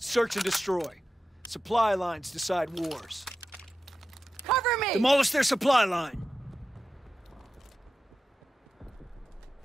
Search and destroy. Supply lines decide wars. Cover me! Demolish their supply line.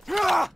Ah!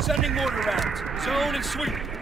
Sending mortar rounds. Zone and sweep.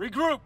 Regroup!